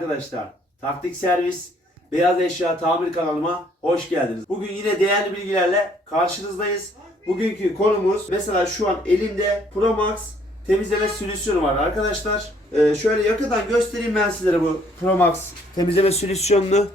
arkadaşlar. Taktik servis, beyaz eşya tamir kanalıma hoş geldiniz. Bugün yine değerli bilgilerle karşınızdayız. Bugünkü konumuz mesela şu an elimde Pro Max temizleme solüsyonu var arkadaşlar. Ee, şöyle yakından göstereyim ben sizlere bu Pro Max temizleme solüsyonunu.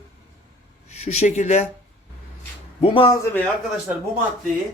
Şu şekilde. Bu malzemeyi arkadaşlar bu maddeyi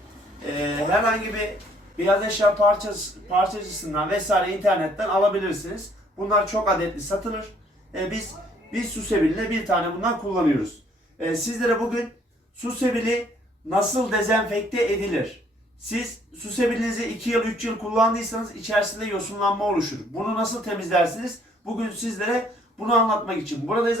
e, herhangi bir beyaz eşya parçası, parçacısından vesaire internetten alabilirsiniz. Bunlar çok adetli satılır. E, biz biz su sebiline bir tane bundan kullanıyoruz. E, sizlere bugün su sebili nasıl dezenfekte edilir? Siz su sebilinizi 2 yıl 3 yıl kullandıysanız içerisinde yosunlanma oluşur. Bunu nasıl temizlersiniz? Bugün sizlere bunu anlatmak için buradayız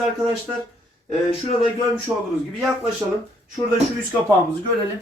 arkadaşlar. E, şurada görmüş olduğunuz gibi yaklaşalım. Şurada şu üst kapağımızı görelim.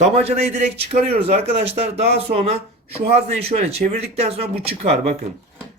Damacanayı direkt çıkarıyoruz arkadaşlar. Daha sonra şu hazneyi şöyle çevirdikten sonra bu çıkar bakın.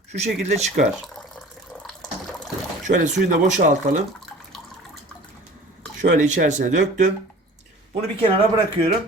Şu şekilde çıkar. Şöyle suyunu da boşaltalım. Şöyle içerisine döktüm. Bunu bir kenara bırakıyorum.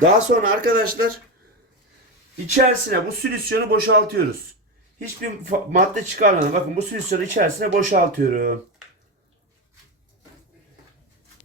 Daha sonra arkadaşlar içerisine bu solüsyonu boşaltıyoruz. Hiçbir madde çıkarmadan bakın bu solüsyonu içerisine boşaltıyorum.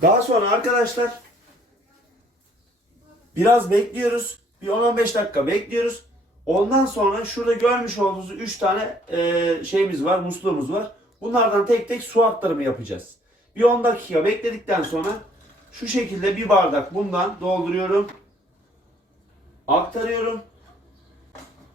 Daha sonra arkadaşlar biraz bekliyoruz. Bir 10-15 dakika bekliyoruz. Ondan sonra şurada görmüş olduğunuz 3 tane e, şeyimiz var, musluğumuz var. Bunlardan tek tek su aktarımı yapacağız. Bir 10 dakika bekledikten sonra şu şekilde bir bardak bundan dolduruyorum. Aktarıyorum.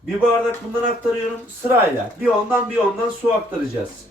Bir bardak bundan aktarıyorum sırayla. Bir ondan bir ondan su aktaracağız.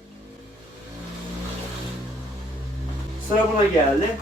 Sıra buna geldi.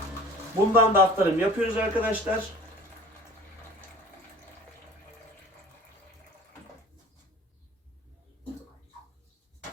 Bundan da aktarım yapıyoruz arkadaşlar.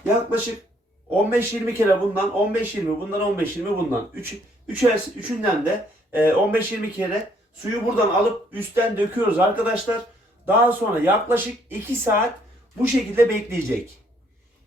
Yaklaşık 15-20 kere bundan, 15-20 bundan, 15-20 bundan. Üç, üçersi, üçünden de e, 15-20 kere suyu buradan alıp üstten döküyoruz arkadaşlar. Daha sonra yaklaşık 2 saat bu şekilde bekleyecek.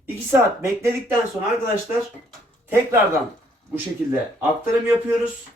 2 saat bekledikten sonra arkadaşlar tekrardan bu şekilde aktarım yapıyoruz.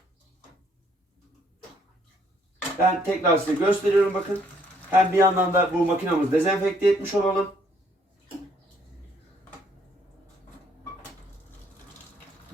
Ben tekrar size gösteriyorum bakın. Hem bir yandan da bu makinamızı dezenfekte etmiş olalım.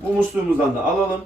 Bu musluğumuzdan da alalım.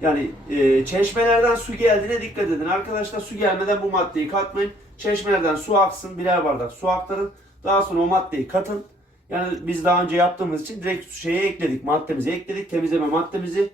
Yani e, çeşmelerden su geldiğine dikkat edin. Arkadaşlar su gelmeden bu maddeyi katmayın. Çeşmelerden su aksın. Birer bardak su aktarın. Daha sonra o maddeyi katın. Yani biz daha önce yaptığımız için direkt şeye ekledik. Maddemizi ekledik. Temizleme maddemizi.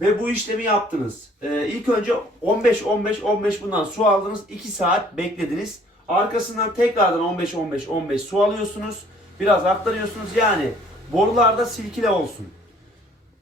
Ve bu işlemi yaptınız. Ee, ilk önce 15 15 15 bundan su aldınız. 2 saat beklediniz. Arkasından tekrardan 15 15 15 su alıyorsunuz. Biraz aktarıyorsunuz. Yani borularda silkile olsun.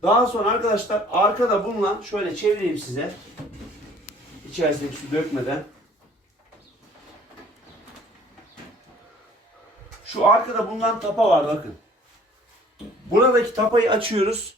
Daha sonra arkadaşlar arkada bulunan şöyle çevireyim size. İçerisindeki su dökmeden. Şu arkada bulunan tapa var bakın. Buradaki tapayı açıyoruz.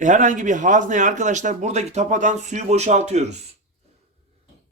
Herhangi bir hazneye arkadaşlar buradaki tapadan suyu boşaltıyoruz.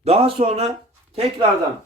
Daha sonra tekrardan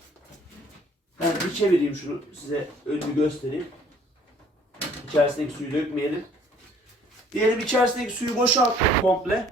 ben bir çevireyim şunu size önünü göstereyim. İçerisindeki suyu dökmeyelim. Diyelim içerisindeki suyu boşalttık komple.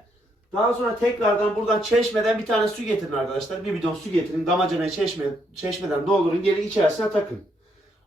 Daha sonra tekrardan buradan çeşmeden bir tane su getirin arkadaşlar. Bir bidon su getirin. Damacanaya çeşme, çeşmeden doldurun. Geri içerisine takın.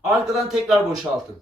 Arkadan tekrar boşaltın.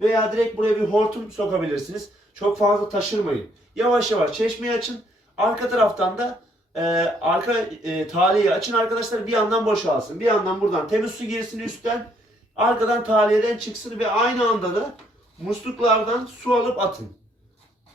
Veya direkt buraya bir hortum sokabilirsiniz. Çok fazla taşırmayın. Yavaş yavaş çeşmeyi açın. Arka taraftan da e, arka e, taliyeyi açın arkadaşlar. Bir yandan boşalsın. Bir yandan buradan temiz su girsin üstten. Arkadan taliyeden çıksın ve aynı anda da musluklardan su alıp atın.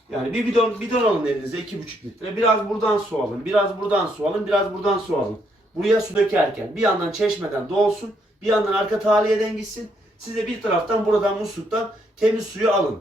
Yani bir bidon bidon alın elinize 2,5 litre. Biraz buradan su alın. Biraz buradan su alın. Biraz buradan su alın. Buraya su dökerken bir yandan çeşmeden dolsun. Bir yandan arka taliyeden gitsin. Siz de bir taraftan buradan musluktan temiz suyu alın.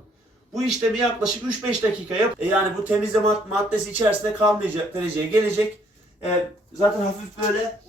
Bu işlemi yaklaşık 3-5 dakika yap. E yani bu temizleme mad- maddesi içerisinde kalmayacak dereceye gelecek. E, zaten hafif böyle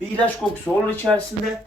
bir ilaç kokusu olur içerisinde.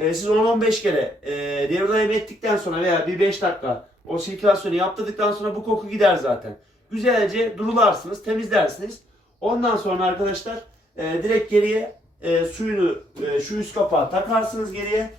E, siz 10-15 kere e, devre ettikten sonra veya bir 5 dakika o sirkülasyonu yaptırdıktan sonra bu koku gider zaten. Güzelce durularsınız, temizlersiniz. Ondan sonra arkadaşlar e, direkt geriye e, suyunu e, şu üst kapağı takarsınız geriye.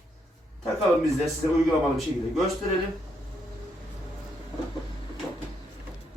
Takalım biz de size uygulamalı bir şekilde gösterelim.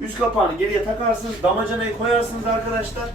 Üst kapağını geriye takarsınız. Damacanayı koyarsınız arkadaşlar.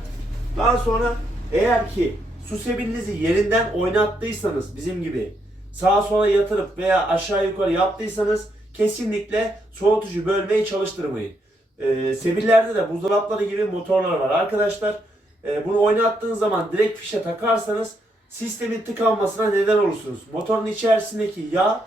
Daha sonra eğer ki su sebilinizi yerinden oynattıysanız bizim gibi sağa sola yatırıp veya aşağı yukarı yaptıysanız kesinlikle soğutucu bölmeyi çalıştırmayın. Ee, sebillerde de buzdolapları gibi motorlar var arkadaşlar. Ee, bunu oynattığınız zaman direkt fişe takarsanız sistemin tıkanmasına neden olursunuz. Motorun içerisindeki yağ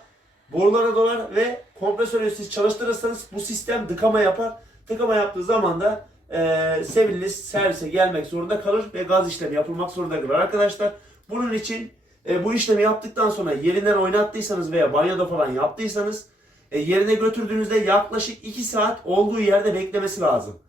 borulara dolar ve kompresörü siz çalıştırırsanız bu sistem tıkama yapar. Tıkama yaptığı zaman da e, sebiliniz servise gelmek zorunda kalır ve gaz işlemi yapılmak zorunda kalır arkadaşlar. Bunun için e, bu işlemi yaptıktan sonra yerinden oynattıysanız veya banyoda falan yaptıysanız e, yerine götürdüğünüzde yaklaşık 2 saat olduğu yerde beklemesi lazım.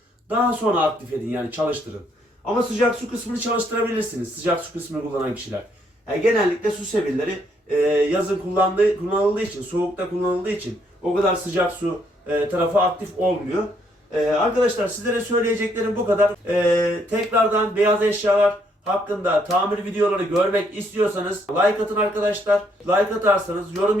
Daha sonra aktif edin yani çalıştırın. Ama sıcak su kısmını çalıştırabilirsiniz. Sıcak su kısmını kullanan kişiler. Yani genellikle su sebilleri e, yazın kullandığı, kullanıldığı için, soğukta kullanıldığı için o kadar sıcak su e, tarafı aktif olmuyor. E, arkadaşlar sizlere söyleyeceklerim bu kadar. E, tekrardan beyaz eşyalar hakkında tamir videoları görmek istiyorsanız like atın arkadaşlar. Like atarsanız, yorum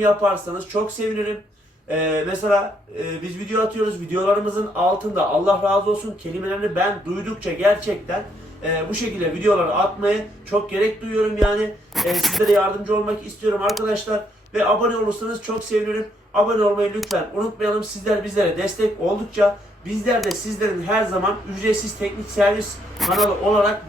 yaparsanız çok sevinirim. Ee, mesela e, biz video atıyoruz. Videolarımızın altında Allah razı olsun kelimelerini ben duydukça gerçekten e, bu şekilde videoları atmayı çok gerek duyuyorum yani. E, sizlere yardımcı olmak istiyorum arkadaşlar. Ve abone olursanız çok sevinirim. Abone olmayı lütfen unutmayalım. Sizler bizlere destek oldukça bizler de sizlerin her zaman ücretsiz teknik servis kanalı olarak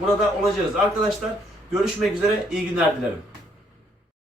burada olacağız. Arkadaşlar görüşmek üzere. iyi günler dilerim.